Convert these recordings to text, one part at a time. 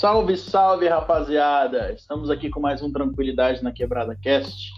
Salve, salve, rapaziada! Estamos aqui com mais um Tranquilidade na Quebrada Cast,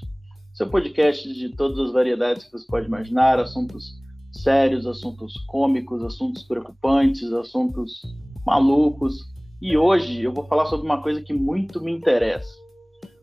seu podcast de todas as variedades que você pode imaginar, assuntos sérios, assuntos cômicos, assuntos preocupantes, assuntos malucos. E hoje eu vou falar sobre uma coisa que muito me interessa.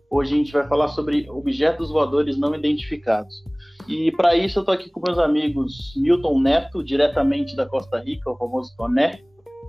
Hoje a gente vai falar sobre objetos voadores não identificados. E para isso eu estou aqui com meus amigos Milton Neto, diretamente da Costa Rica, o famoso Toné.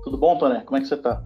Tudo bom, Toné? Como é que você está?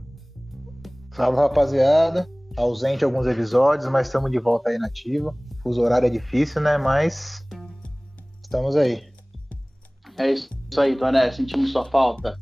Salve, rapaziada. Ausente alguns episódios, mas estamos de volta aí nativa. Fuso horário é difícil, né? Mas estamos aí. É isso aí, Toné. Sentimos sua falta.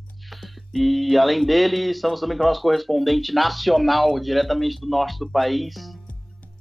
E além dele, estamos também com o nosso correspondente nacional, diretamente do norte do país,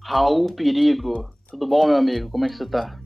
Raul Perigo. Tudo bom, meu amigo? Como é que você está?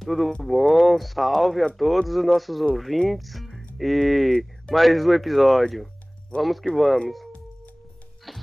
Tudo bom? Salve a todos os nossos ouvintes e mais um episódio. Vamos que vamos.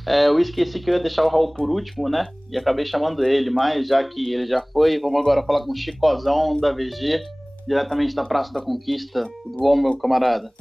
É, eu esqueci que eu ia deixar o Raul por último, né? E acabei chamando ele, mas já que ele já foi, vamos agora falar com o Chicozão da VG, diretamente da Praça da Conquista. Tudo bom, meu camarada?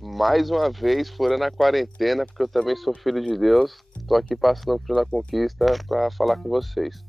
Mais uma vez, fora na quarentena, porque eu também sou filho de Deus. Tô aqui passando frio na Conquista para falar com vocês.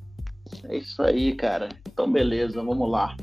É isso aí, cara. Então, beleza, vamos lá.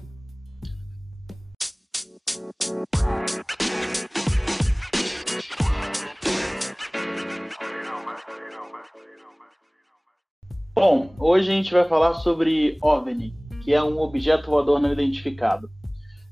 Bom, hoje a gente vai falar sobre OVNI, que é um objeto voador não identificado.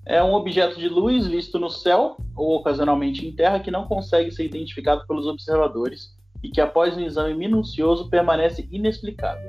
É um objeto de luz visto no céu ou ocasionalmente em terra que não consegue ser identificado pelos observadores e que após um exame minucioso permanece inexplicável.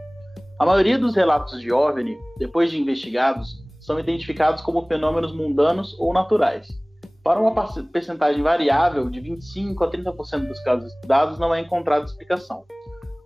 A maioria dos relatos de OVNI, depois de investigados, são identificados como fenômenos mundanos ou naturais. Para uma percentagem variável de 25 a 30% dos casos estudados, não é encontrada explicação.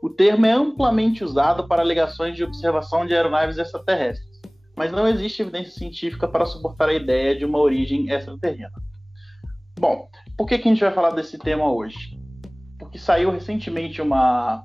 O termo é amplamente usado para alegações de observação de aeronaves extraterrestres, mas não existe evidência científica para suportar a ideia de uma origem extraterrena. Bom, por que, que a gente vai falar desse tema hoje? Porque saiu recentemente uma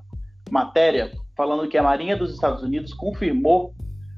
matéria falando que a Marinha dos Estados Unidos confirmou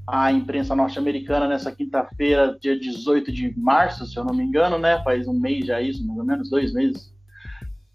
à imprensa norte-americana nessa quinta-feira, dia 18 de março, se eu não me engano, né? Faz um mês já isso, mais ou menos, dois meses,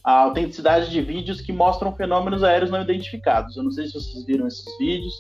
a autenticidade de vídeos que mostram fenômenos aéreos não identificados. Eu não sei se vocês viram esses vídeos,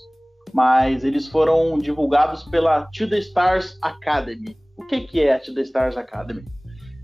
mas eles foram divulgados pela To The Stars Academy. O que, que é a To The Stars Academy?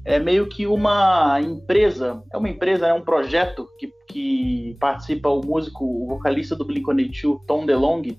É meio que uma empresa, é uma empresa, é um projeto que, que participa o músico, o vocalista do Blink-182, Tom DeLonge,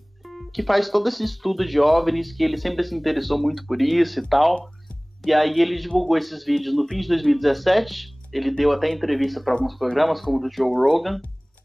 que faz todo esse estudo de OVNIs, que ele sempre se interessou muito por isso e tal. E aí ele divulgou esses vídeos no fim de 2017, ele deu até entrevista para alguns programas, como o do Joe Rogan,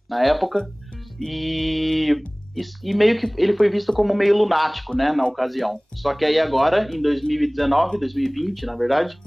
na época, e, e, e, meio que ele foi visto como meio lunático, né, na ocasião. Só que aí agora, em 2019, 2020, na verdade,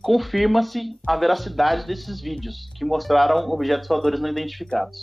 confirma-se a veracidade desses vídeos, que mostraram objetos voadores não identificados.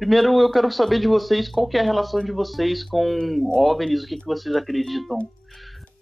Primeiro, eu quero saber de vocês qual que é a relação de vocês com OVNIs, o que, que vocês acreditam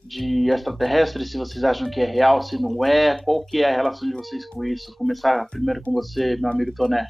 de extraterrestres, se vocês acham que é real, se não é, qual que é a relação de vocês com isso? Vou começar primeiro com você, meu amigo Toné.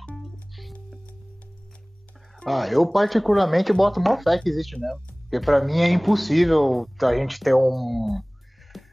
Ah, eu particularmente boto uma fé que existe mesmo. Porque para mim é impossível a gente ter um.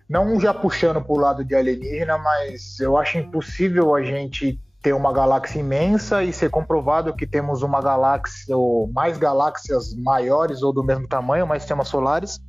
Não já puxando pro lado de alienígena, mas eu acho impossível a gente ter uma galáxia imensa e ser comprovado que temos uma galáxia ou mais galáxias maiores ou do mesmo tamanho, mais sistemas solares,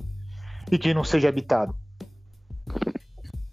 e que não seja habitado.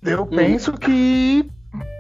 Eu hum. penso que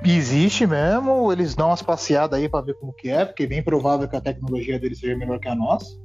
existe mesmo, eles dão umas passeadas aí para ver como que é, porque é bem provável que a tecnologia deles seja melhor que a nossa.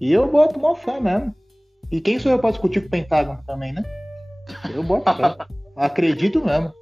E eu boto uma fé mesmo. E quem sou eu para discutir com o Pentágono também, né? Eu boto fé. Acredito mesmo.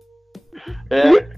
É.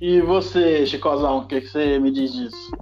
E você, Chicozão, o que, que você me diz disso?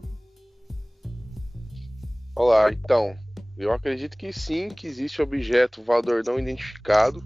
Olá, então, eu acredito que sim, que existe objeto voador não identificado,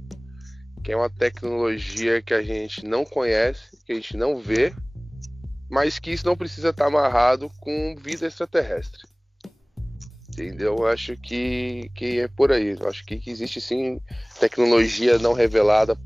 que é uma tecnologia que a gente não conhece, que a gente não vê, mas que isso não precisa estar amarrado com vida extraterrestre. Entendeu? Eu acho que, que é por aí. Eu acho que, que existe sim tecnologia não revelada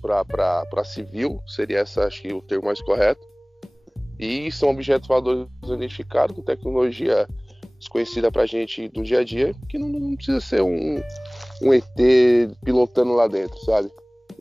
para civil, seria essa acho que o termo mais correto. E são objetos voadores identificados com tecnologia desconhecida pra gente do dia a dia, que não, não precisa ser um, um ET pilotando lá dentro, sabe?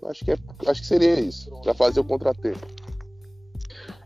Acho que, é, acho que seria isso, para fazer o contratempo.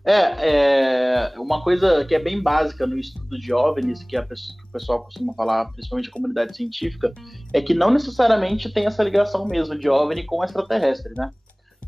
É, é, uma coisa que é bem básica no estudo de OVNIs, que, pessoa, que, o pessoal costuma falar, principalmente a comunidade científica, é que não necessariamente tem essa ligação mesmo de OVNI com extraterrestre, né?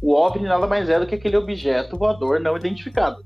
O OVNI nada mais é do que aquele objeto voador não identificado.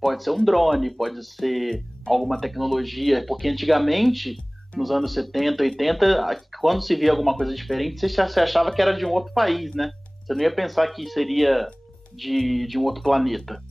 Pode ser um drone, pode ser alguma tecnologia, porque antigamente, nos anos 70, 80, quando se via alguma coisa diferente, você achava que era de um outro país, né? Você não ia pensar que seria de, de um outro planeta.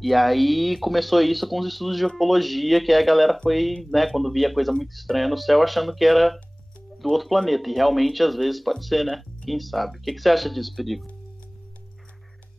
E aí começou isso com os estudos de ufologia, que a galera foi, né, quando via coisa muito estranha no céu, achando que era do outro planeta. E realmente, às vezes, pode ser, né? Quem sabe? O que, que você acha disso, Perigo?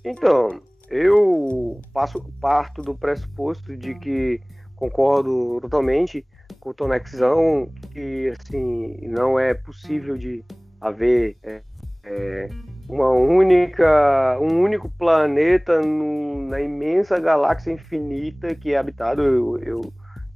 Então, eu passo, parto do pressuposto de que concordo totalmente com o Tonexão, que assim, não é possível de haver é, é, uma única, um único planeta no, na imensa galáxia infinita que é habitado. Eu, eu,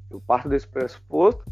eu parto desse pressuposto,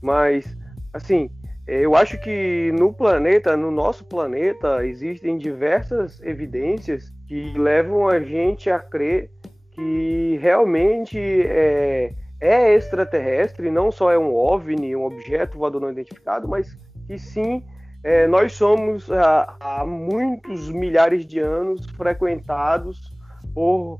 mas assim, eu acho que no planeta, no nosso planeta, existem diversas evidências que levam a gente a crer que realmente é, é extraterrestre, não só é um OVNI, um objeto voador não identificado, mas que sim é, nós somos há, muitos milhares de anos frequentados por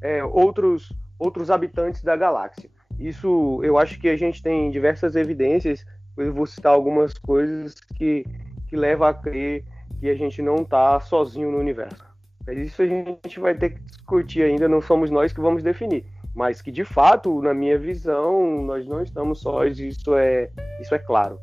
é, outros, outros habitantes da galáxia. Isso eu acho que a gente tem diversas evidências, eu vou citar algumas coisas que, que levam a crer que a gente não está sozinho no universo. Mas isso a gente vai ter que discutir ainda, não somos nós que vamos definir. Mas que de fato, na minha visão, nós não estamos sós, isso é, isso é claro.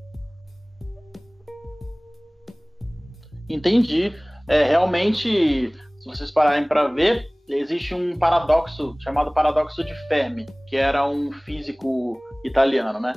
Entendi. É, realmente, se vocês pararem para ver, existe um paradoxo chamado paradoxo de Fermi, que era um físico italiano, né?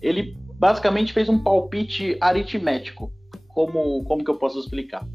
Ele basicamente fez um palpite aritmético. Como, como que eu posso explicar?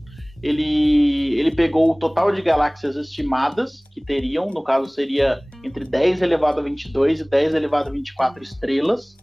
Ele, ele pegou o total de galáxias estimadas que teriam, no caso seria entre 10 elevado a 22 e 10 elevado a 24 estrelas,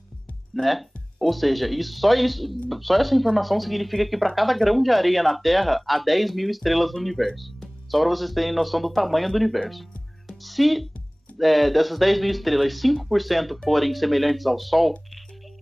né? Ou seja, isso, só, isso, só essa informação significa que para cada grão de areia na Terra há 10 mil estrelas no universo. Só para vocês terem noção do tamanho do universo. Se é, dessas 10 mil estrelas, 5% forem semelhantes ao Sol,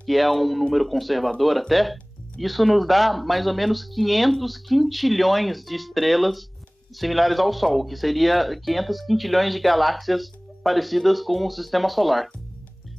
que é um número conservador até, isso nos dá mais ou menos 500 quintilhões de estrelas similares ao Sol, que seria 500 quintilhões de galáxias parecidas com o Sistema Solar.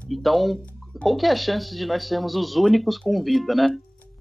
Então, qual que é a chance de nós sermos os únicos com vida, né?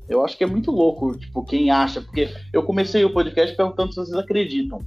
Eu acho que é muito louco, tipo, quem acha, porque eu comecei o podcast perguntando se vocês acreditam.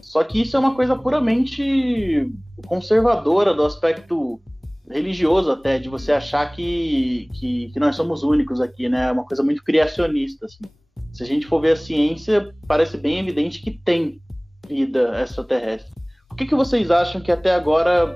Só que isso é uma coisa puramente conservadora do aspecto religioso até, de você achar que, que, que nós somos únicos aqui, né? É uma coisa muito criacionista, assim. Se a gente for ver a ciência, parece bem evidente que tem vida extraterrestre. O que, que vocês acham que até agora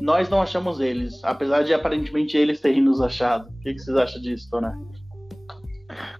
nós não achamos eles, apesar de aparentemente eles terem nos achado. O que, que vocês acham disso, Toné?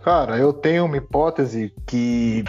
Cara, eu tenho uma hipótese que,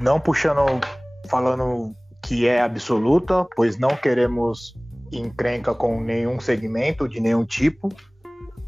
não puxando, falando que é absoluta, pois não queremos encrenca com nenhum segmento, de nenhum tipo,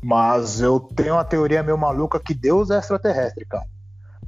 mas eu tenho uma teoria meio maluca que Deus é extraterrestre, cara.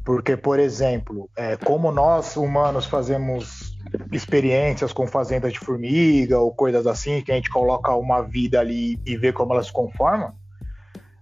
Porque, por exemplo, é, como nós humanos fazemos experiências com fazendas de formiga ou coisas assim, que a gente coloca uma vida ali e vê como ela se conforma,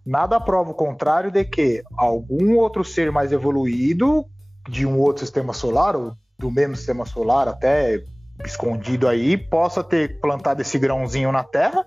nada prova o contrário de que algum outro ser mais evoluído de um outro sistema solar, ou do mesmo sistema solar, até escondido aí, possa ter plantado esse grãozinho na Terra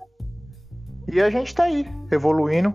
e a gente está aí, evoluindo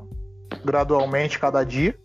gradualmente cada dia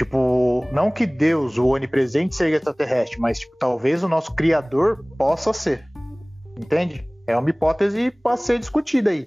Tipo, não que Deus, o onipresente, seja extraterrestre, mas tipo, talvez o nosso criador possa ser. Entende? É uma hipótese para ser discutida aí.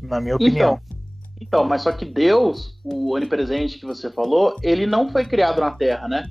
Na minha opinião. Então, então, mas só que Deus, o onipresente que você falou, ele não foi criado na Terra, né?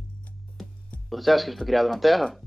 Você acha que ele foi criado na Terra?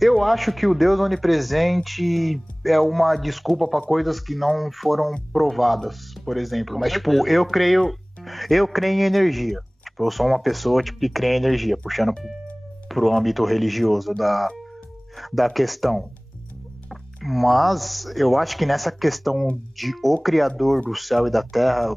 Eu acho que o Deus onipresente é uma desculpa para coisas que não foram provadas, por exemplo. Com Mas, tipo, certeza. tipo, eu creio, eu creio em energia. Tipo, eu sou uma pessoa tipo, que crê em energia, puxando pro, pro âmbito religioso da, da questão. Mas eu acho que nessa questão de o criador do céu e da terra,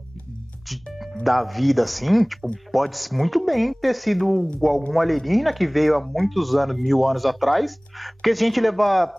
de, da vida, assim, tipo, pode muito bem ter sido algum alienígena que veio há muitos anos, mil anos atrás. Porque se a gente levar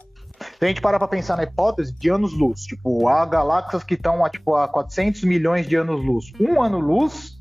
Se a gente parar para pensar na hipótese de anos-luz, tipo, há galáxias que estão a, tipo, a 400 milhões de anos-luz. Um ano-luz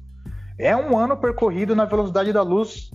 é um ano percorrido na velocidade da luz.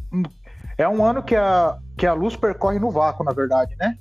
É um ano que a, que a luz percorre no vácuo, na verdade, né?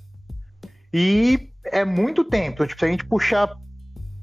E é muito tempo. Tipo, se a gente puxar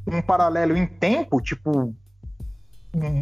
um paralelo em tempo, tipo,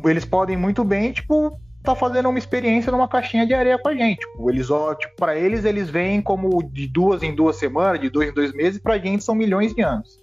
eles podem muito bem, tipo, tá fazendo uma experiência numa caixinha de areia com a gente. Tipo, eles, ó, tipo, para eles, eles vêm como de duas em duas semanas, de dois em dois meses, pra gente são milhões de anos.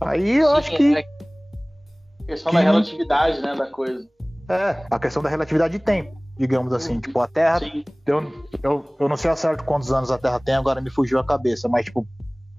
Aí eu Sim, acho que. É a questão que... da relatividade, né, da coisa. É, a questão da relatividade de tempo, digamos assim. Uhum. Tipo, a Terra. Eu, eu, eu não sei a certo quantos anos a Terra tem, agora me fugiu a cabeça, mas, tipo,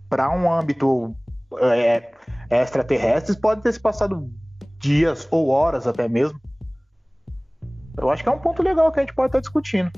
para um âmbito é, extraterrestres, pode ter se passado dias ou horas até mesmo. Eu acho que é um ponto legal que a gente pode estar discutindo.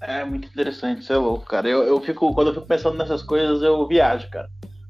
É muito interessante, isso é louco, cara. Eu, eu fico, quando eu fico pensando nessas coisas, eu viajo, cara.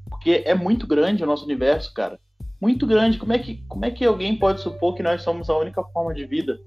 Porque é muito grande o nosso universo, cara. Muito grande. Como é que, como é que alguém pode supor que nós somos a única forma de vida?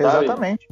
Sabe? Exatamente.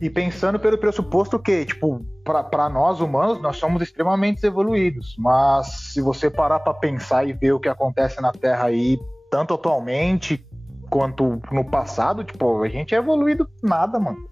E pensando pelo pressuposto que, tipo, para nós humanos, nós somos extremamente evoluídos. Mas se você parar para pensar e ver o que acontece na Terra aí, tanto atualmente quanto no passado, tipo, a gente é evoluído nada, mano.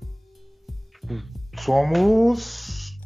Somos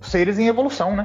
seres em evolução, né?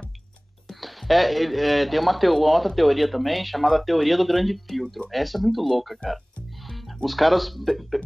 É, é tem uma, uma, outra teoria também chamada teoria do grande filtro. Essa é muito louca, cara os caras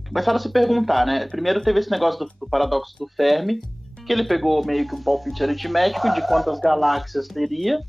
começaram a se perguntar, né? Primeiro teve esse negócio do, do, paradoxo do Fermi, que ele pegou meio que um palpite aritmético de quantas galáxias teria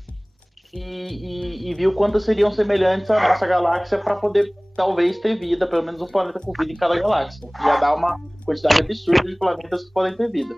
e, e, e viu quantas seriam semelhantes à nossa galáxia para poder talvez ter vida, pelo menos um planeta com vida em cada galáxia. Já dá uma quantidade absurda de planetas que podem ter vida.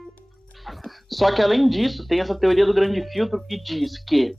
Só que além disso, tem essa teoria do grande filtro que diz que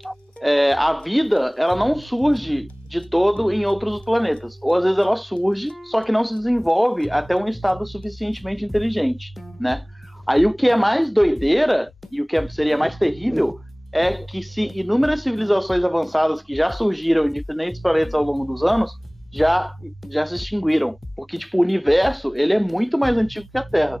é, a vida ela não surge de todo em outros planetas. Ou às vezes ela surge, só que não se desenvolve até um estado suficientemente inteligente, né? Aí o que é mais doideira e o que é, seria mais terrível é que se inúmeras civilizações avançadas que já surgiram em diferentes planetas ao longo dos anos já já se extinguiram, porque tipo o universo ele é muito mais antigo que a Terra.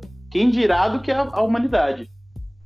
Quem dirá do que a, a humanidade,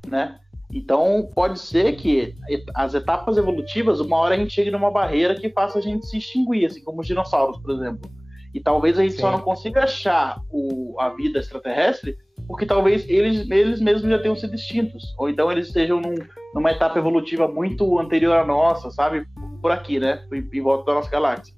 né? Então, pode ser que as etapas evolutivas, uma hora a gente chegue numa barreira que faça a gente se extinguir, assim como os dinossauros, por exemplo. E talvez a gente Sim. só não consiga achar o, a vida extraterrestre porque talvez eles, eles mesmos já tenham sido extintos. Ou então eles estejam num, numa etapa evolutiva muito anterior à nossa, sabe? Por aqui, né? Em, em volta da nossa galáxia.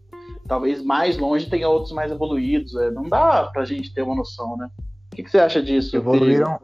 Talvez mais longe tenha outros mais evoluídos. É. Não dá pra gente ter uma noção, né? O que, que você acha disso? Evoluíram,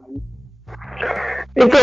então,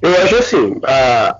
eu acho assim,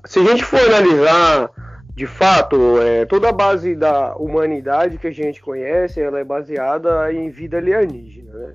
se a gente for analisar de fato, é, toda a base da humanidade que a gente conhece, ela é baseada em vida alienígena, né?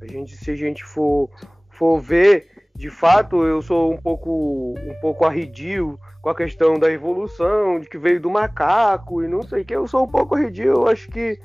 A gente, se a gente for, for ver, de fato, eu sou um pouco, um pouco arredio com a questão da evolução, de que veio do macaco e não sei o que. Eu sou um pouco arredio, eu acho que,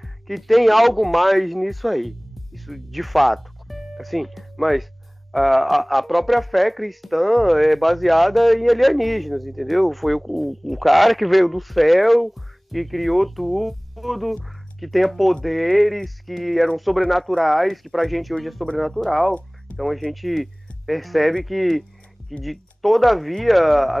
que tem algo mais nisso aí. Isso de fato. Assim, mas a, a própria fé cristã é baseada em alienígenas, entendeu? Foi o, o, o cara que veio do céu, que criou tudo, que tenha poderes que eram sobrenaturais, que pra gente hoje é sobrenatural. Então a gente percebe que, que de todavia a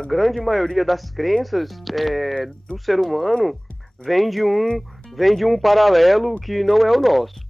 grande maioria das crenças é, do ser humano vem de um vem de um paralelo que não é o nosso.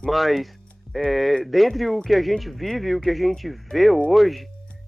Mas é, dentre o que a gente vive e o que a gente vê hoje,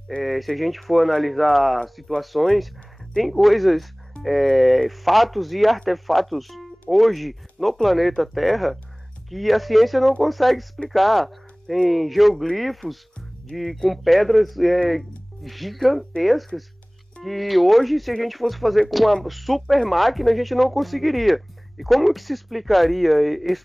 é, se a gente for analisar situações, tem coisas, é, fatos e artefatos hoje no planeta Terra que a ciência não consegue explicar. Tem geoglifos de, com pedras é, gigantescas que hoje, se a gente fosse fazer com uma super máquina, a gente não conseguiria. E como que se explicaria esse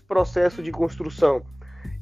processo de construção?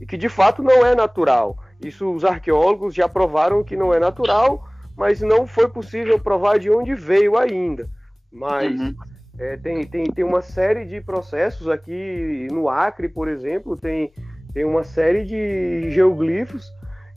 e que de fato não é natural. Isso os arqueólogos já provaram que não é natural, mas não foi possível provar de onde veio ainda. Mas uhum. É, tem, tem, tem uma série de processos aqui no Acre, por exemplo, tem, tem uma série de geoglifos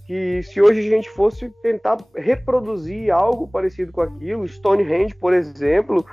que se hoje a gente fosse tentar reproduzir algo parecido com aquilo, Stonehenge, por exemplo,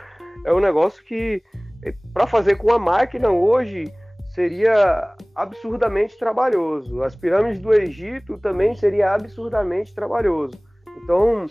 é um negócio que é, para fazer com a máquina hoje seria absurdamente trabalhoso. As pirâmides do Egito também seria absurdamente trabalhoso. Então,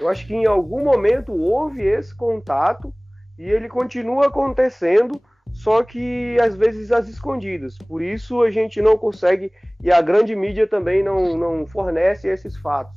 Eu acho que em algum momento houve esse contato e ele continua acontecendo, só que às vezes às escondidas. Por isso a gente não consegue e a grande mídia também não, não fornece esses fatos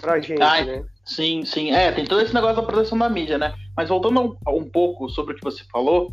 pra gente, Ai, né? Sim, sim. É, tem todo esse negócio da proteção da mídia, né? Mas voltando um, um pouco sobre o que você falou,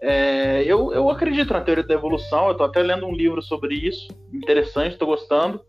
é, eu, eu acredito na teoria da evolução, eu tô até lendo um livro sobre isso, interessante, tô gostando.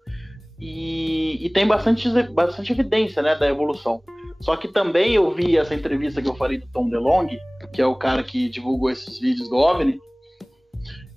E, e, tem bastante, bastante evidência né, da evolução. Só que também eu vi essa entrevista que eu falei do Tom DeLong, que é o cara que divulgou esses vídeos do OVNI,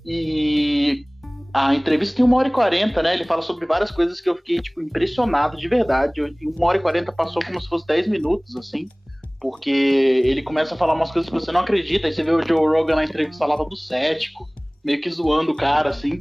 e a entrevista tem uma hora e quarenta, né? Ele fala sobre várias coisas que eu fiquei, tipo, impressionado de verdade. Uma hora e quarenta passou como se fosse dez minutos, assim. Porque ele começa a falar umas coisas que você não acredita. Aí você vê o Joe Rogan na entrevista lá do cético, meio que zoando o cara, assim.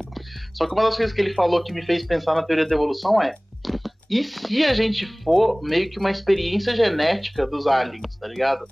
Só que uma das coisas que ele falou que me fez pensar na teoria da evolução é: e se a gente for meio que uma experiência genética dos aliens, tá ligado?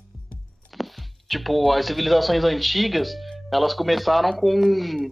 Tipo, as civilizações antigas, elas começaram com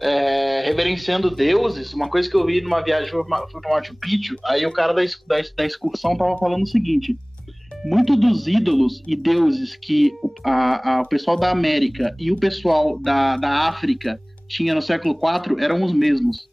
é, reverenciando deuses, uma coisa que eu vi numa viagem foi para Machu Picchu, aí o cara da, da, da excursão tava falando o seguinte: muito dos ídolos e deuses que a, a, o pessoal da América e o pessoal da, da África tinha no século IV eram os mesmos.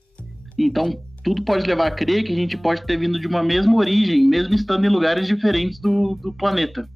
Então, tudo pode levar a crer que a gente pode ter vindo de uma mesma origem, mesmo estando em lugares diferentes do, do planeta.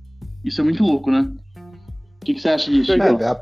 Isso é muito louco, né? O que, que você acha disso? É, é a,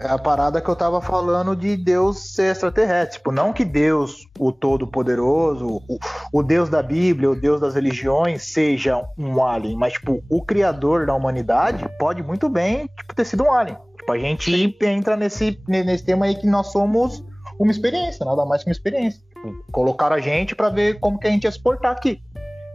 é a parada que eu tava falando de Deus ser extraterrestre. Tipo, não que Deus, o Todo-Poderoso, o, o, Deus da Bíblia, o Deus das religiões, seja um alien, mas, tipo, o Criador da humanidade pode muito bem tipo, ter sido um alien. Tipo, a gente Sim. entra nesse, nesse tema aí que nós somos uma experiência, nada mais que uma experiência. Tipo, colocaram a gente para ver como que a gente ia se portar aqui.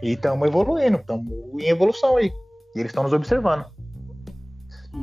E estamos evoluindo, estamos em evolução aí. E eles estão nos observando.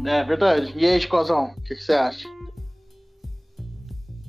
É verdade. E aí, Chicozão, o que, que, você acha?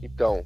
Então,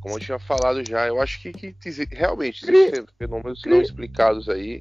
como eu tinha falado já, eu acho que, que realmente existem fenômenos não explicados aí.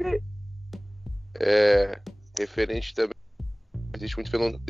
É, referente também. Existe muito fenômeno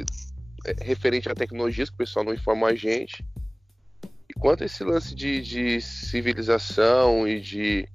é, referente a tecnologias que o pessoal não informa a gente. E quanto a esse lance de, de civilização e de,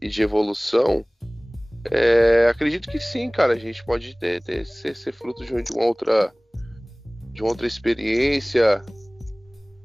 e de evolução, é, acredito que sim, cara. A gente pode ter, ter ser, ser, fruto de, uma outra de uma outra experiência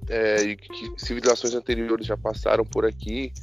é, que civilizações anteriores já passaram por aqui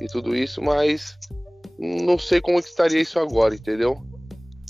e tudo isso, mas não sei como que estaria isso agora, entendeu?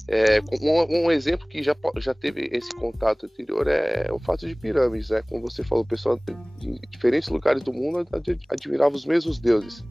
É, um, um, exemplo que já, já teve esse contato anterior é o fato de pirâmides, né? Como você falou, o pessoal de diferentes lugares do mundo admirava os mesmos deuses.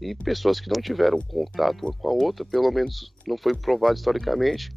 E pessoas que não tiveram contato uma com a outra, pelo menos não foi provado historicamente,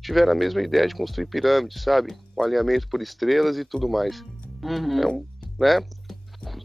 tiveram a mesma ideia de construir pirâmides, sabe? Com alinhamento por estrelas e tudo mais. Uhum. É né?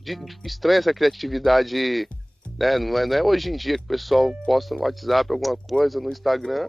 De, de, estranha essa criatividade, né? Não é, não é hoje em dia que o pessoal posta no WhatsApp alguma coisa, no Instagram,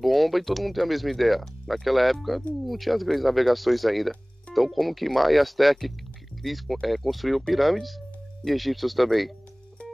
bomba e todo mundo tem a mesma ideia. Naquela época não tinha as grandes navegações ainda. Então, como que Maia e Azteca é, construíram pirâmides e egípcios também?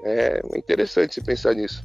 É interessante se pensar nisso.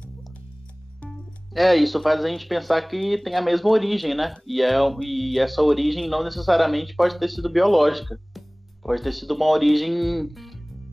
É, isso faz a gente pensar que tem a mesma origem, né? E, é, e essa origem não necessariamente pode ter sido biológica. Pode ter sido uma origem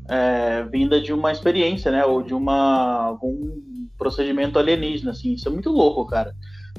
é, vinda de uma experiência, né? Ou de uma, algum procedimento alienígena, assim. Isso é muito louco, cara.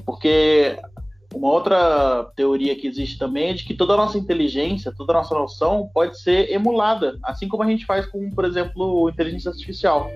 Porque uma outra teoria que existe também é de que toda a nossa inteligência, toda a nossa noção pode ser emulada, assim como a gente faz com, por exemplo, inteligência artificial.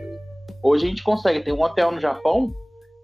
Hoje a gente consegue ter um hotel no Japão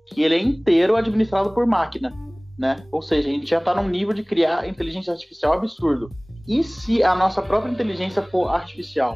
que ele é inteiro administrado por máquina, né? Ou seja, a gente já está num nível de criar inteligência artificial absurdo. E se a nossa própria inteligência for artificial?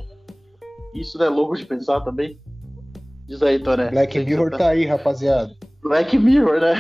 Isso não é louco de pensar também? Diz aí, Toné. Black Mirror tá aí, rapaziada. Black Mirror, né?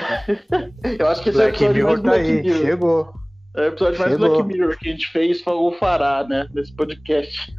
Eu acho que esse Black é o episódio Mirror mais tá Black aí. Mirror. Chegou. É o episódio Chegou. mais Black Mirror que a gente fez, falou fará, né? Nesse podcast.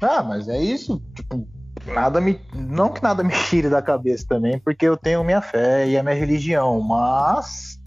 Ah, mas é isso. Tipo, nada me. Não que nada me tire da cabeça também, porque eu tenho minha fé e a minha religião, mas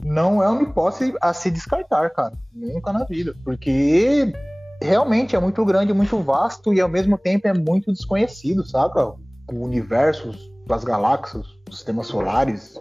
não é uma hipótese a se descartar, cara. Nunca na vida. Porque realmente é muito grande, muito vasto e ao mesmo tempo é muito desconhecido, saca? O universo, as galáxias, os sistemas solares.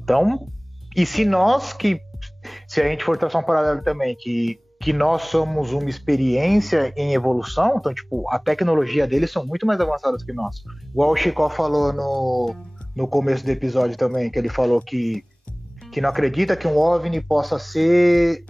Então, e se nós que. Se a gente for traçar um paralelo também, que que nós somos uma experiência em evolução, então, tipo, a tecnologia deles são muito mais avançadas que nós. Igual o Chico falou no, no começo do episódio também, que ele falou que, que não acredita que um OVNI possa ser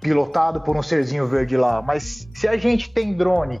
pilotado por um serzinho verde lá. Mas se a gente tem drone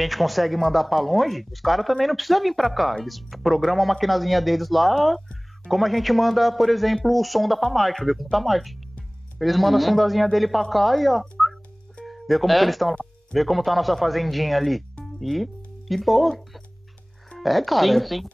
a gente consegue mandar para longe, os caras também não precisam vir para cá. Eles programam a maquinazinha deles lá, como a gente manda, por exemplo, o sonda para Marte, ver como tá Marte. Eles mandam uhum. a sondazinha dele para cá e ó, ver como é. que eles estão lá, ver como tá a nossa fazendinha ali. E, e boa. É, cara. Sim, sim.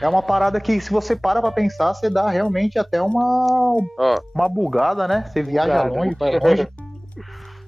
É uma parada que, se você para pra pensar, você dá realmente até uma, ah. uma bugada, né? Você viaja longe, vai longe.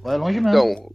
Vai longe mesmo. Então,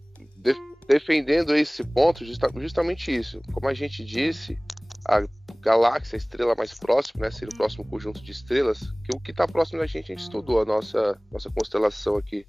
defendendo esse ponto, justa justamente isso. Como a gente disse, a galáxia, a estrela mais próxima, né? Seria o próximo conjunto de estrelas, que o que está próximo da gente, a gente estudou a nossa, nossa constelação aqui.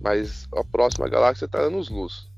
Mas a próxima galáxia está anos-luz.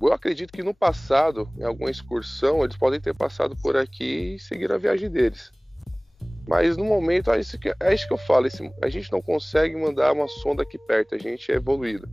Eu acredito que no passado, em alguma excursão, eles podem ter passado por aqui e seguir a viagem deles. Mas no momento, é isso que, é isso que eu falo: esse, a gente não consegue mandar uma sonda aqui perto, a gente é evoluído.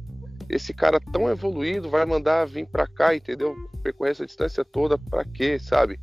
Esse cara tão evoluído vai mandar vir para cá, entendeu? Percorrer essa distância toda para quê, sabe?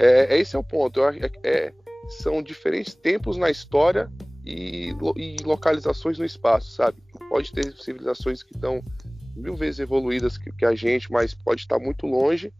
É, esse é o ponto. É, é, são diferentes tempos na história e, e localizações no espaço, sabe? Pode ter civilizações que estão mil vezes evoluídas que, que a gente, mas pode estar muito longe,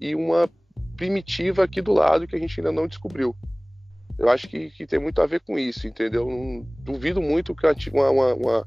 e uma primitiva aqui do lado que a gente ainda não descobriu. Eu acho que, que tem muito a ver com isso, entendeu? Duvido muito que uma, uma, uma,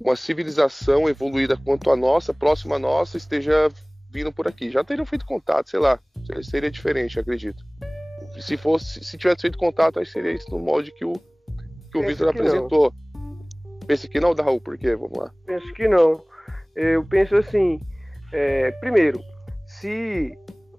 uma civilização evoluída quanto a nossa, próxima a nossa, esteja vindo por aqui. Já teriam feito contato, sei lá, seria diferente, acredito. Se fosse, se tivesse feito contato, aí seria isso no molde que o, que o Vitor apresentou. Não. Pensa que não, Raul, por quê? Vamos lá. Penso que não. Eu penso assim, é, primeiro, se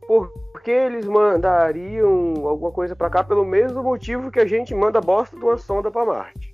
por que eles mandariam alguma coisa para cá pelo mesmo motivo que a gente manda bosta de uma sonda para Marte?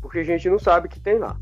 Porque a gente não sabe o que tem lá.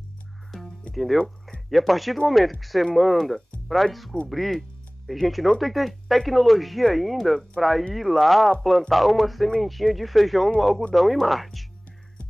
Entendeu? E a partir do momento que você manda para descobrir, a gente não tem tecnologia ainda para ir lá plantar uma sementinha de feijão no algodão em Marte.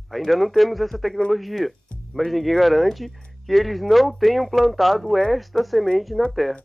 Ainda não temos essa tecnologia mas ninguém garante que eles não tenham plantado esta semente na Terra.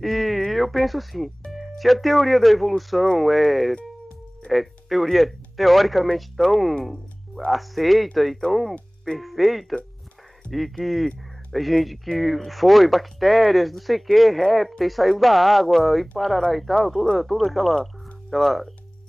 E eu penso assim: se a teoria da evolução é, é teoria teoricamente tão aceita e tão perfeita, e que a gente que foi bactérias, não sei o que, répteis, saiu da água e parará e tal, toda, toda aquela, aquela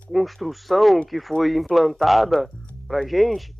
construção que foi implantada pra gente,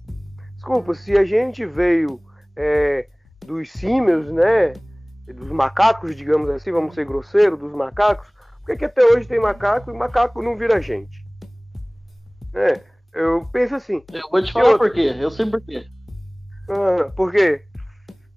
Desculpa, se a gente veio é, dos símios, né? Dos macacos, digamos assim, vamos ser grosseiros, dos macacos, por que, que até hoje tem macaco e macaco não vira gente? É, eu penso assim. Eu vou te falar eu... por quê. Eu sei por quê. Ah, por quê?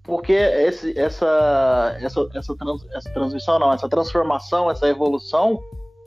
Porque esse, essa, essa, essa, trans, essa transmissão, não, essa transformação, essa evolução,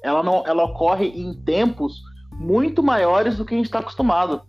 ela, não, ela ocorre em tempos muito maiores do que a gente está acostumado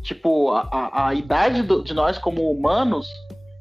tipo, a, a idade do, de nós como humanos,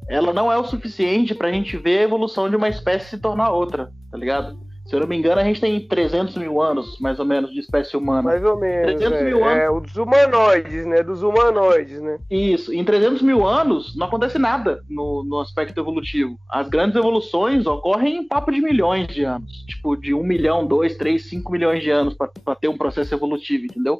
ela não é o suficiente pra gente ver a evolução de uma espécie se tornar outra, tá ligado? Se eu não me engano, a gente tem 300 mil anos, mais ou menos, de espécie humana. Mais ou menos. 300 é, mil anos. É, dos humanoides, né? Dos humanoides, né? Isso. Em 300 mil anos, não acontece nada no, no aspecto evolutivo. As grandes evoluções ocorrem em papo de milhões de anos. Tipo, de 1 milhão, 2, 3, 5 milhões de anos para ter um processo evolutivo, entendeu?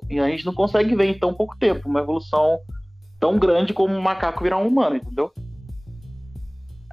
E a gente não consegue ver em tão pouco tempo uma evolução tão grande como um macaco virar um humano, entendeu?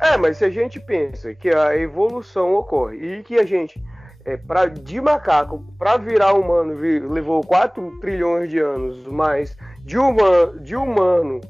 É, mas se a gente pensa que a evolução ocorre e que a gente, é, pra, de macaco para virar humano, vir, levou 4 trilhões de anos, mas de, uma, de humano,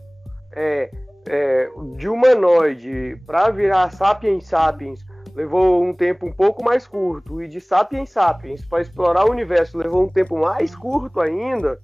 é, é, de humanoide para virar sapiens sapiens levou um tempo um pouco mais curto, e de sapiens sapiens para explorar o universo levou um tempo mais curto ainda,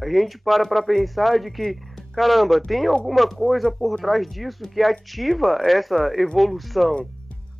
a gente para para pensar de que caramba, tem alguma coisa por trás disso que ativa essa evolução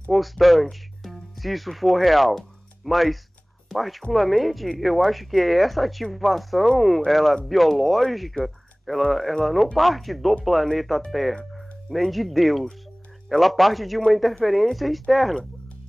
constante, se isso for real. Mas particularmente, eu acho que essa ativação, ela biológica, ela, ela não parte do planeta Terra, nem de Deus. Ela parte de uma interferência externa.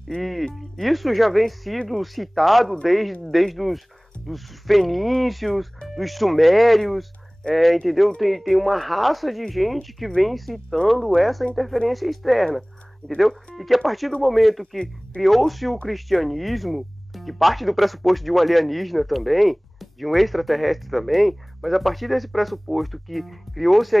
E isso já vem sido citado desde, desde os dos fenícios, dos sumérios, é, entendeu? Tem, tem uma raça de gente que vem citando essa interferência externa, entendeu? E que a partir do momento que criou-se o cristianismo, que parte do pressuposto de um alienígena também, de um extraterrestre também, mas a partir desse pressuposto que criou-se a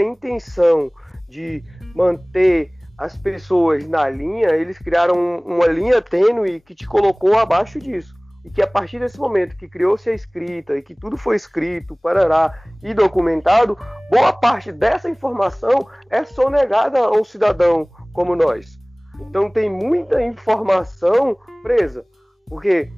intenção de manter as pessoas na linha, eles criaram uma linha tênue que te colocou abaixo disso e que a partir desse momento que criou-se a escrita e que tudo foi escrito, parará, e documentado, boa parte dessa informação é sonegada ao cidadão como nós. Então tem muita informação presa, porque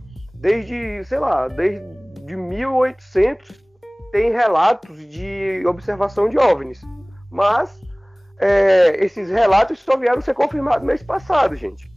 desde, sei lá, desde 1800 tem relatos de observação de OVNIs, mas é, esses relatos só vieram ser confirmados mês passado, gente.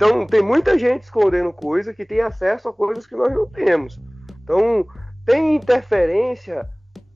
Então, tem muita gente escondendo coisa que tem acesso a coisas que nós não temos. Então, tem interferência?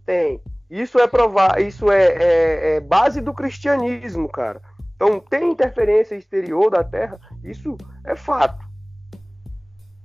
Tem. Isso é provar, isso é, é, é base do cristianismo, cara. Então, tem interferência exterior da Terra? Isso é fato.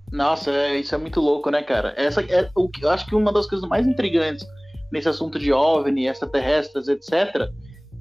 Nossa, é, isso é muito louco, né, cara? Essa é o que eu acho que uma das coisas mais intrigantes nesse assunto de OVNI, extraterrestres, etc.,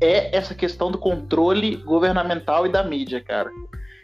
é essa questão do controle governamental e da mídia, cara.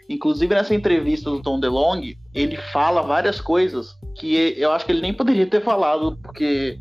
Inclusive nessa entrevista do Tom DeLonge, ele fala várias coisas que eu acho que ele nem poderia ter falado, porque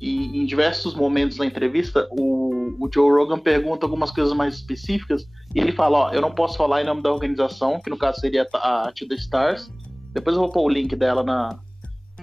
em, em diversos momentos da entrevista o, o, Joe Rogan pergunta algumas coisas mais específicas e ele fala: Ó, eu não posso falar em nome da organização, que no caso seria a To The Stars. Depois eu vou pôr o link dela na,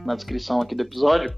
na descrição aqui do episódio.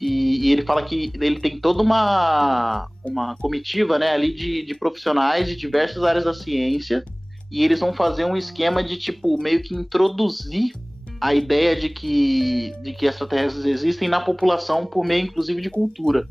E, e, ele fala que ele tem toda uma, uma comitiva né, ali de, de profissionais de diversas áreas da ciência e eles vão fazer um esquema de tipo meio que introduzir a ideia de que de que extraterrestres existem na população por meio inclusive de cultura.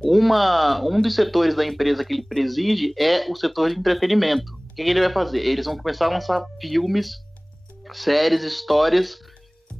Uma, um dos setores da empresa que ele preside é o setor de entretenimento. O que, que ele vai fazer? Eles vão começar a lançar filmes, séries, histórias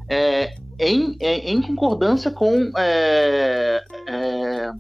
é, em, em, em, concordância com é, é,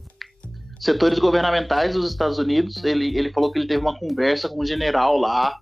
setores governamentais dos Estados Unidos. Ele, ele falou que ele teve uma conversa com um general lá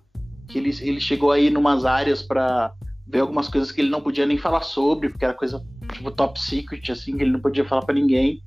que ele, ele chegou aí numas áreas para ver algumas coisas que ele não podia nem falar sobre, porque era coisa tipo top secret, assim, que ele não podia falar para ninguém.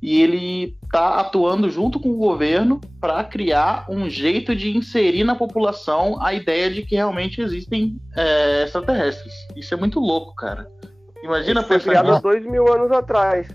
E ele tá atuando junto com o governo para criar um jeito de inserir na população a ideia de que realmente existem é, extraterrestres. Isso é muito louco, cara. Imagina Isso foi criado há dois mil anos atrás.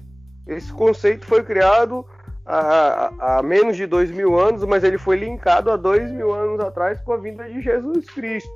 Esse conceito foi criado há, menos de dois mil anos, mas ele foi linkado há dois mil anos atrás com a vinda de Jesus Cristo.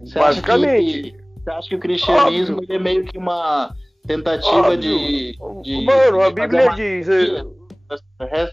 Você Basicamente. Acha que, você acha que o cristianismo é meio que uma tentativa de, de, Mano, a Bíblia diz. É,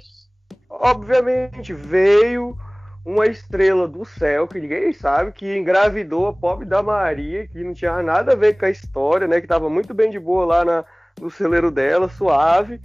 obviamente, veio uma estrela do céu que ninguém sabe, que engravidou a pobre da Maria, que não tinha nada a ver com a história, né? Que estava muito bem de boa lá na, no celeiro dela, suave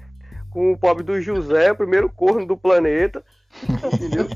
com o pobre do José, o primeiro corno do planeta. Entendeu?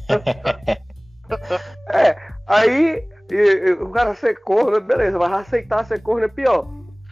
é, aí e, e, o cara ser corno, beleza, mas aceitar ser corno é pior.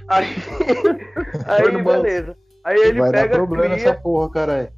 Aí, aí beleza. Aí ele Vai pega. Dar problema cria... essa porra, caralho.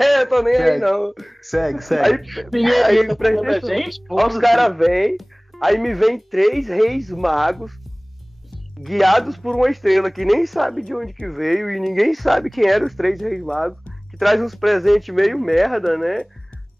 é, tô nem segue, aí não. Segue, segue. Aí, aí, aí presta gente, os caras vêm, aí me vem três reis magos guiados por uma estrela que nem sabe de onde que veio e ninguém sabe quem eram os três reis magos, que traz uns presentes meio merda, né?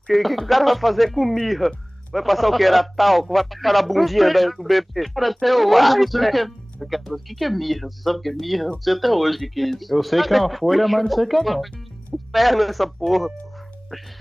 O que, que, o cara vai fazer com mirra? Vai passar o que era talco? Vai passar a bundinha do bebê? Cara, até hoje vai, não sei o que é. O que, é mirra? Você sabe o que é mirra? Não sei até hoje o que, que é isso. Eu sei que é uma folha, mas não sei o que é não. Inferno essa porra.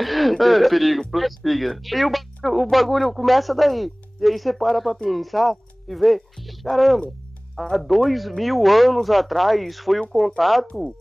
é, perigo, prossiga. E o, o bagulho começa daí. E aí você para pra pensar e vê, caramba, há dois mil anos atrás foi o contato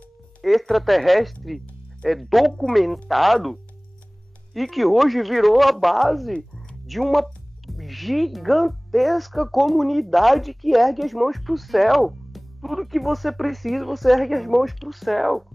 extraterrestre é, documentado e que hoje virou a base de uma gigantesca comunidade que ergue as mãos para o céu. Tudo que você precisa, você ergue as mãos para o céu.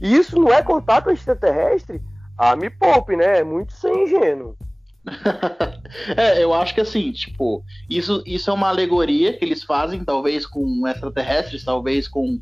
E isso não é contato extraterrestre? Ah, me poupe, né? É muito sem ingênuo. é, eu acho que assim, tipo, isso, isso é uma alegoria que eles fazem, talvez com extraterrestres, talvez com,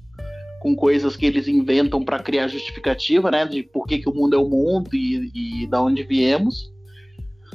com coisas que eles inventam para criar justificativa, né, de por que, que o mundo é o mundo e, e da onde viemos.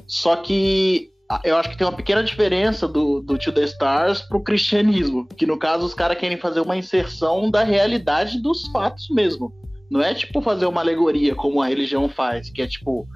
Só que eu acho que tem uma pequena diferença do, do To The Stars pro cristianismo, que no caso os caras querem fazer uma inserção da realidade dos fatos mesmo. Não é tipo fazer uma alegoria como a religião faz, que é tipo,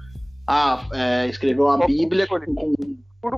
ah, é, escrever uma Bíblia com, com,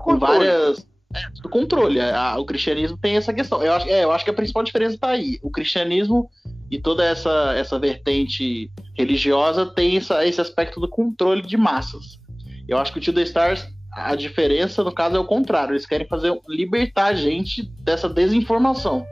com várias. É, do controle. A, o cristianismo tem essa questão. Eu acho, é, eu acho que a principal diferença está aí. O cristianismo e toda essa, essa vertente religiosa tem essa, esse aspecto do controle de massas. Eu acho que o Tio The Stars, a diferença, no caso, é o contrário. Eles querem fazer libertar a gente dessa desinformação.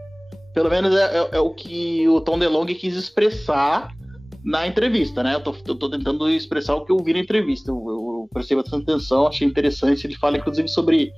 Pelo menos é, é, é o que o Tom DeLonge quis expressar na entrevista, né? Eu tô, eu tô, tentando expressar o que eu vi na entrevista. Eu, eu, eu prestei bastante atenção, achei interessante. Ele fala, inclusive, sobre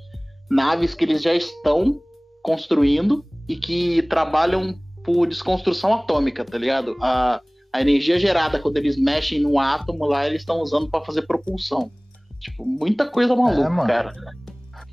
naves que eles já estão construindo e que trabalham por desconstrução atômica, tá ligado? A, a energia gerada quando eles mexem no átomo lá, eles estão usando para fazer propulsão. Tipo, muita coisa maluca, é, cara.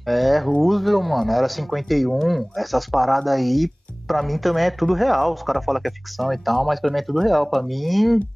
É, Roosevelt, mano, era 51. Essas paradas aí, pra mim também é tudo real. Os caras falam que é ficção e tal, mas pra mim é tudo real. Pra mim,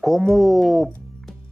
como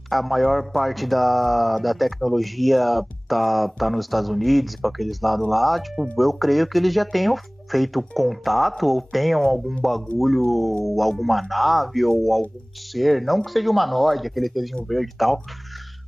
a maior parte da, da tecnologia tá, tá nos Estados Unidos e para aqueles lados lá, tipo, eu creio que eles já tenham feito contato ou tenham algum bagulho, alguma nave ou algum ser, não que seja humanoide, aquele tezinho verde e tal,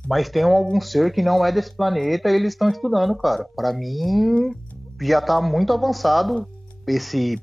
mas tenham algum ser que não é desse planeta e eles estão estudando, cara. Para mim já tá muito avançado esse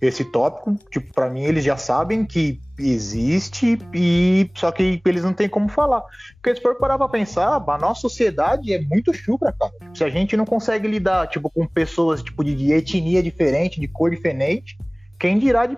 esse tópico, tipo, para mim eles já sabem que existe e só que eles não têm como falar. Porque se for parar pra pensar, a nossa sociedade é muito chucra, cara. Se a gente não consegue lidar, tipo, com pessoas, tipo, de, de etnia diferente, de cor diferente, quem dirá de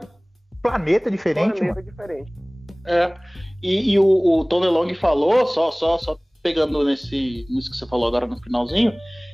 planeta diferente, planeta mano. diferente. É. E, e o, o Tony Long falou, só, só, só pegando nesse, nisso que você falou agora no finalzinho,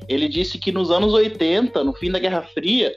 ele disse que nos anos 80, no fim da Guerra Fria,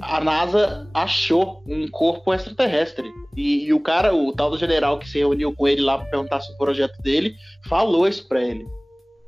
a NASA achou um corpo extraterrestre. E, e, o cara, o tal do general que se reuniu com ele lá para perguntar sobre o projeto dele, falou isso para ele.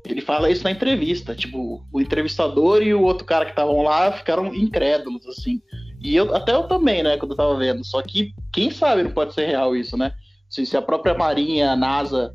Ele fala isso na entrevista. Tipo, o entrevistador e o outro cara que estavam lá ficaram incrédulos, assim. E eu, até eu também, né, quando eu tava vendo. Só que, quem sabe não pode ser real isso, né? Se, se a própria Marinha, a NASA,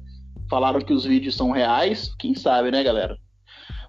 falaram que os vídeos são reais, quem sabe, né, galera?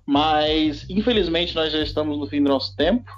Mas, infelizmente, nós já estamos no fim do nosso tempo,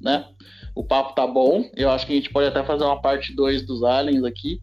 né? O papo tá bom. Eu acho que a gente pode até fazer uma parte 2 dos aliens aqui,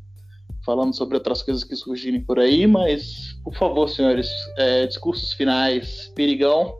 falando sobre outras coisas que surgirem por aí, mas, por favor, senhores, é, discursos finais. Perigão.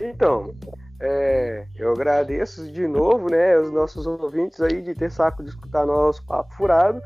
Então, é, eu agradeço de novo, né, os nossos ouvintes aí de ter saco de escutar nosso papo furado.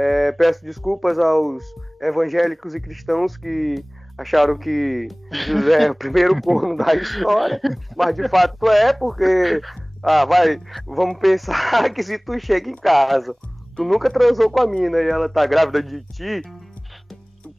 É, peço desculpas aos evangélicos e cristãos que acharam que José é o primeiro corno da história, mas de fato é, porque ah, vai, vamos pensar que se tu chega em casa, tu nunca transou com a mina e ela tá grávida de ti,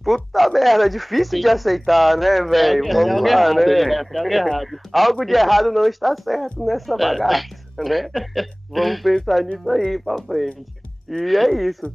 puta merda, é difícil Sim. de aceitar, né, velho? É, vamos é, lá, né? né? Algo de errado não está certo nessa é. bagaça, né? Vamos pensar nisso aí pra frente. E é isso.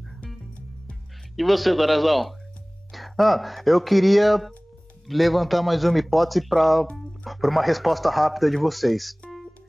E você, Dorazão? Ah, eu queria levantar mais uma hipótese para uma resposta rápida de vocês.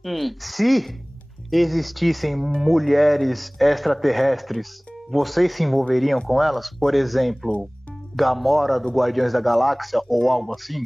Hum. Se existissem mulheres extraterrestres, vocês se envolveriam com elas? Por exemplo, Gamora do Guardiões da Galáxia ou algo assim?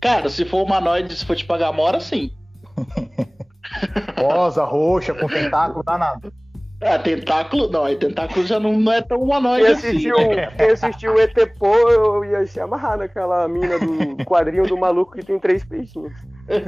Cara, se for humanoide, se for tipo a Gamora, sim. Rosa, roxa, com tentáculo, danado. É, tentáculo, não, aí tentáculo já não, não é tão humanoide assim. Né? Quem assistiu o ET Pô, eu ia se amarrar naquela mina do quadrinho do maluco que tem três peixinhos. É,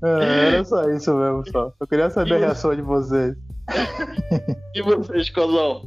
era só isso mesmo, só. Eu queria saber a reação de vocês. E vocês, Cozão?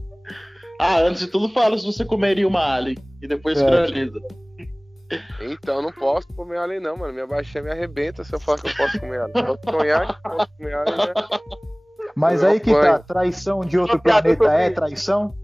Ah, antes de tudo, fala se você comeria uma alien e depois é. finaliza. Então, não posso comer alien, não, mano. Minha baixinha me arrebenta se eu falar que eu posso comer alien. Posso sonhar que posso comer alien, né? Mas aí que tá, traição de outro planeta é traição?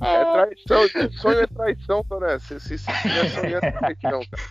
É traição, sonho é traição, Toné. Se, se, se tiver sonho é traição, cara.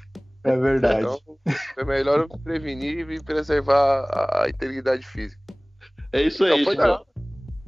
É verdade. Então, é melhor eu prevenir e preservar a, a integridade física. É isso aí, então, foi, da,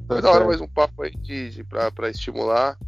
foi da hora mais um papo aí de, de, pra, pra estimular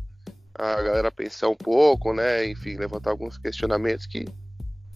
a galera a pensar um pouco, né? Enfim, levantar alguns questionamentos que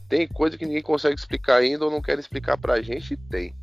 tem coisa que ninguém consegue explicar ainda ou não quer explicar pra gente, tem.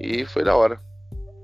E foi da hora.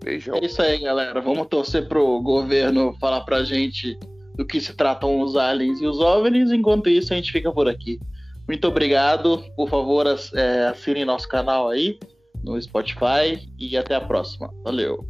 Beijão. É isso aí, galera. Vamos torcer pro governo falar pra gente do que se tratam os aliens e os OVNIs. Enquanto isso, a gente fica por aqui. Muito obrigado. Por favor, é, assinem nosso canal aí no Spotify e até a próxima. Valeu.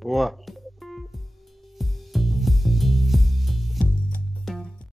Boa.